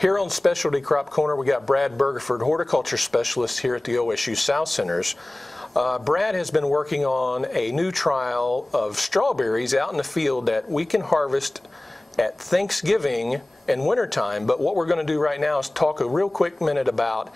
Here on Specialty Crop Corner, we got Brad Bergefurd, horticulture specialist here at the OSU South Centers. Uh, Brad has been working on a new trial of strawberries out in the field that we can harvest at Thanksgiving and wintertime. But what we're going to do right now is talk a real quick minute about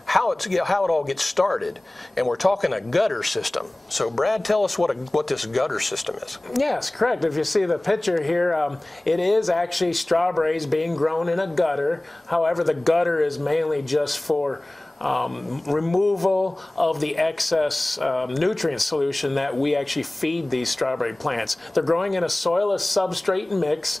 how it's how it all gets started, and we're talking a gutter system. So, Brad, tell us what a, what this gutter system is. Yes, correct. If you see the picture here, um, it is actually strawberries being grown in a gutter. However, the gutter is mainly just for um, removal of the excess um, nutrient solution that we actually feed these strawberry plants. They're growing in a soilless substrate mix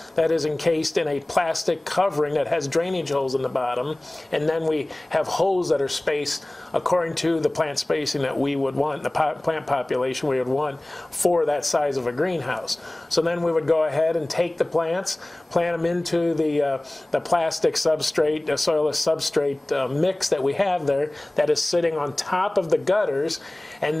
that is encased in a plastic covering that has drainage holes in the bottom, and then we have holes that are spaced according to the plant spacing that we would want, the po plant population we would want for that size of a greenhouse. So then we would go ahead and take the plants, plant them into the, uh, the plastic substrate, the soilless substrate uh, mix that we have there that is sitting on top of the gutters. And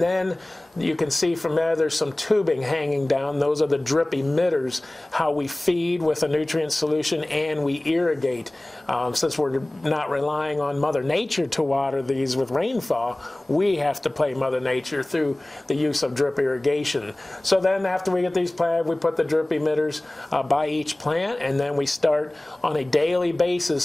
then you can see from there there's some tubing hanging down. Those are the drip emitters, how we feed with a nutrient solution and we irrigate. Um, since we're not relying on Mother Nature to water these with rainfall, we have to play Mother Nature through the use of drip irrigation. So then after we get these planted, we put the drip emitters uh, by each plant and then we start on a daily basis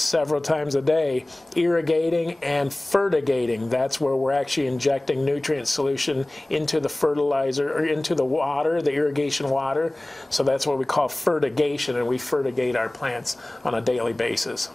several times a day irrigating and fertigating. That's where we're actually injecting nutrient solution into the fertilizer or into the water, the irrigation water. So that's what we call fertigation, and we fertigate our plants on a daily basis.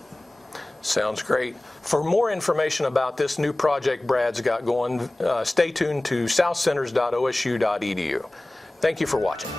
Sounds great. For more information about this new project Brad's got going, uh, stay tuned to southcenters.osu.edu. Thank you for watching.